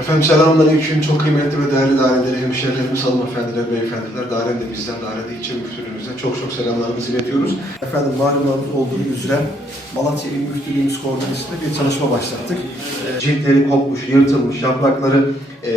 Efendim selamünaleyküm. Çok kıymetli ve değerli daireleri, hemşehrilerimiz, hanımefendiler, beyefendiler, dairede bizden, dairede ilçe müftülüğümüzden çok çok selamlarımızı iletiyoruz. Efendim malumunuz olduğu üzere Malatya İl Müftülüğümüz koordinasyonunda bir çalışma başlattık. Ee, Ciltleri kopmuş, yırtılmış, yaprakları e,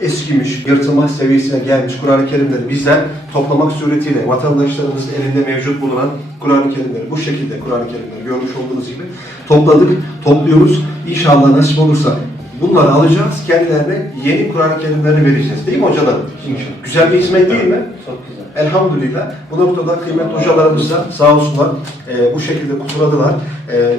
eskimiş, yırtılma seviyesine gelmiş Kur'an-ı Kerimleri bizden toplamak suretiyle vatandaşlarımızın elinde mevcut bulunan Kur'an-ı Kerimleri bu şekilde Kur'an-ı Kerimleri görmüş olduğunuz gibi topladık, topluyoruz. İnşallah nasip olursa Bunları alacağız, kendilerine yeni Kur'an-ı Kerimlerini vereceğiz. Değil mi hocalarım? İnşallah. Güzel bir hizmet değil mi? Çok güzel. Elhamdülillah. Bu noktada kıymetli hocalarımız da sağ olsunlar e, bu şekilde kutladılar. E,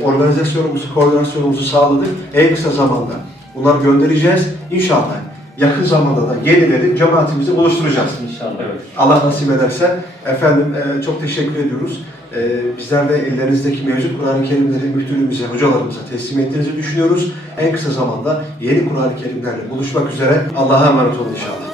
organizasyonumuzu, koordinasyonumuzu sağladık. En kısa zamanda bunları göndereceğiz. İnşallah yakın zamanda da yenileri cemaatimizi buluşturacağız. İnşallah. Evet. Allah nasip ederse efendim e, çok teşekkür ediyoruz. E, bizler de ellerinizdeki mevcut Kur'an-ı Kerimleri müftülüğümüze, hocalarımıza teslim ettiğinizi düşünüyoruz. En kısa zamanda yeni Kur'an-ı Kerimlerle buluşmak üzere. Allah'a emanet olun inşallah.